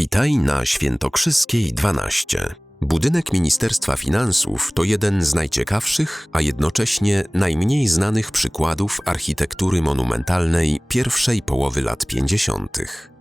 Witaj na Świętokrzyskiej 12. Budynek Ministerstwa Finansów to jeden z najciekawszych, a jednocześnie najmniej znanych przykładów architektury monumentalnej pierwszej połowy lat 50.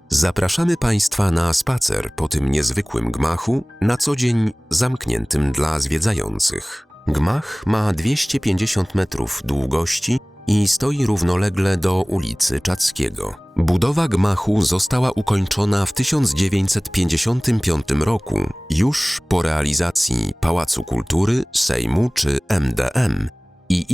Zapraszamy Państwa na spacer po tym niezwykłym gmachu, na co dzień zamkniętym dla zwiedzających. Gmach ma 250 metrów długości i stoi równolegle do ulicy Czackiego. Budowa gmachu została ukończona w 1955 roku, już po realizacji Pałacu Kultury, Sejmu czy MDM i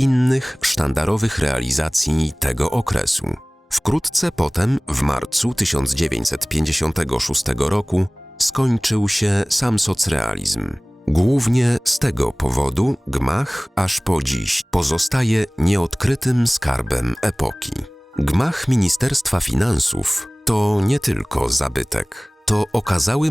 innych sztandarowych realizacji tego okresu. Wkrótce potem, w marcu 1956 roku, skończył się sam socrealizm. Głównie z tego powodu gmach aż po dziś pozostaje nieodkrytym skarbem epoki. Gmach Ministerstwa Finansów to nie tylko zabytek. To okazały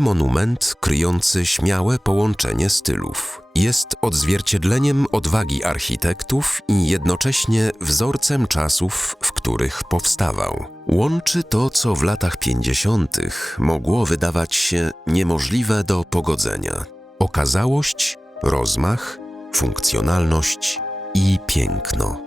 monument kryjący śmiałe połączenie stylów. Jest odzwierciedleniem odwagi architektów i jednocześnie wzorcem czasów, w których powstawał. Łączy to, co w latach 50. mogło wydawać się niemożliwe do pogodzenia. Okazałość, rozmach, funkcjonalność i piękno.